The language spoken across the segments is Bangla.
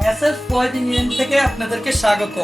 মেসেজ ইউনিয়ন থেকে আপনাদেরকে স্বাগত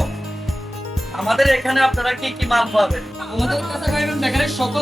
আমাদের এখানে আপনারা কি কি মাল পাবেন? আমাদের কাছে পাবেন দেখেন সকল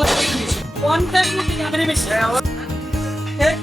এক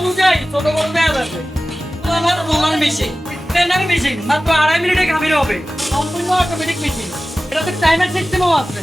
অনুযায়ী ছোট বড় যাবে। আমার মেশিন মাত্র আড়াই মিনিটে হবে। সম্পূর্ণ অটোমেটিক মেশিন এটাতে টাইমার সিস্টেমও আছে।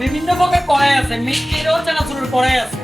বিভিন্ন প্রকার কড়াই আছে। মিষ্টিরও চানাচুরের কড়াই আছে।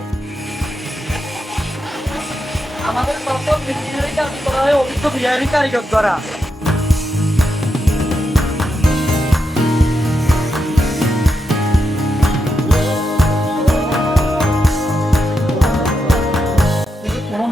আমাদের প্রথম মেশিনারি কাজ করা হয় অভিজ্ঞ বিহারি কারিগর দ্বারা।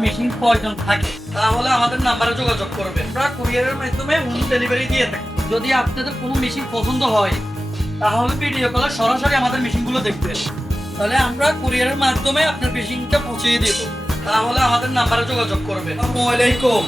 মেশিন প্রয়োজন থাকে, তাহলে আমাদের নাম্বারে যোগাযোগ করবে। আমরা কুরিয়ারের মাধ্যমে হোম ডেলিভারি দিয়ে থাকি। যদি আপনাদের কোনো মেশিন পছন্দ হয়, তাহলে ভিডিও কলে সরাসরি আমাদের মেশিনগুলো দেখবেন। তাহলে আমরা কুরিয়ারের মাধ্যমে আপনার মেশিনটা পৌঁছিয়ে দেব। তাহলে আমাদের নাম্বারে যোগাযোগ করবেন। আসসালামু আলাইকুম।